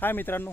हाय मित्रांनो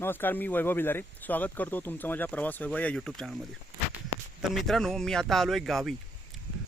नमस्कार मी वैभव बिलारे. स्वागत करतो तुमचं माझ्या प्रवास वैभव या यूट्यूब चॅनलमध्ये तर मित्रांनो मी आता आलो आहे गावी.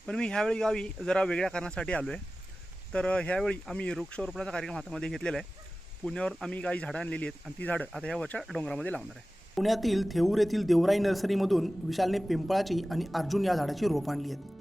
पण मी ह्यावेळी गावी जरा वेगळ्या कारणासाठी आलो आहे तर ह्यावेळी आम्ही वृक्षारोपणाचा कार्यक्रम हातामध्ये घेतलेला आहे. पुण्यावर आम्ही काही झाडं आणलेली आहेत आणि ती झाडं आता या वरच्या डोंगरामध्ये लावणार आहे. पुण्यातील थेऊर येथील देवराई नर्सरीमधून विशालने पिंपळाची आणि अर्जुन या झाडाची रोप आणली आहेत.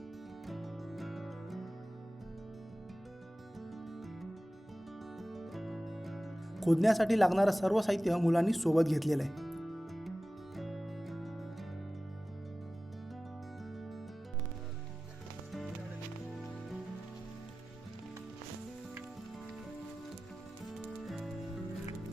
खोदण्यासाठी लागणारं सर्व साहित्य मुलांनी सोबत घेतलेलं आहे.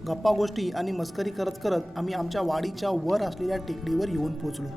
गप्पा गोष्टी आणि मस्करी करत करत आम्ही आमच्या वाडीच्या वर असलेल्या टेकडीवर येऊन पोचलो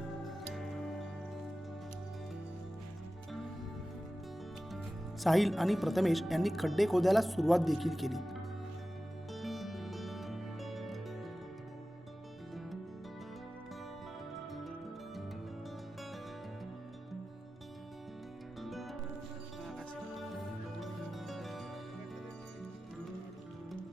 साहिल आणि प्रथमेश यांनी खड्डे खोदायला सुरुवात देखील केली.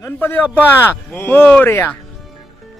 गणपती बाप्पा! मोरया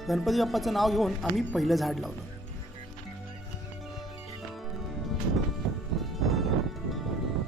गणपती बाप्पाचं नाव घेऊन आम्ही पहिलं झाड लावलं.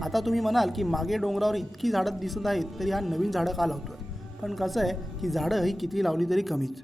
आता तुम्ही म्हणाल की मागे डोंगरावर इतकी झाडं दिसत आहेत तरी हा नवीन झाडं का लावतोय? पण कसं आहे की झाडं ही किती लावली तरी कमीच.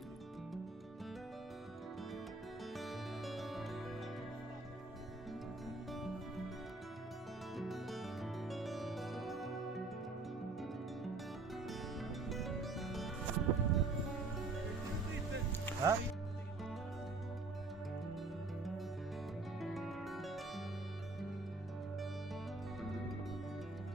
诶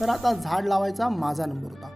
तर आता झाड लावायचा माझा नंबर होता.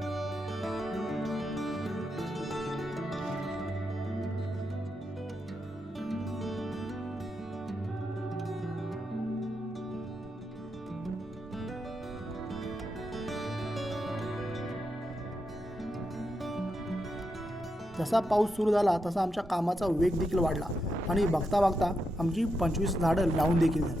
जसा पाऊस सुरू झाला तसा आमच्या कामाचा वेग देखील वाढला आणि बघता बघता आमची पंचवीस झाडं लावून देखील झाली.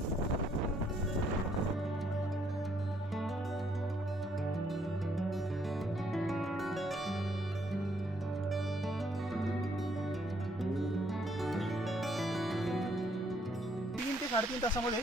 तीन ते साडेतीन तासामध्ये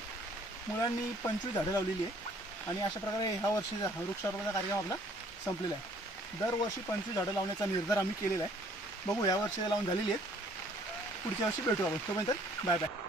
मुलांनी पंचवीस झाडं लावलेली आहे आणि अशा प्रकारे ह्या वर्षीचा वृक्षारोपणाचा कार्यक्रम आपला संपलेला आहे. दरवर्षी पंचवीस झाडं लावण्याचा निर्धार आम्ही केलेला आहे. बघू या वर्षी लावून झालेली आहेत. पुढच्या वर्षी भेटू आपण. तोपर्यंत बाय बाय.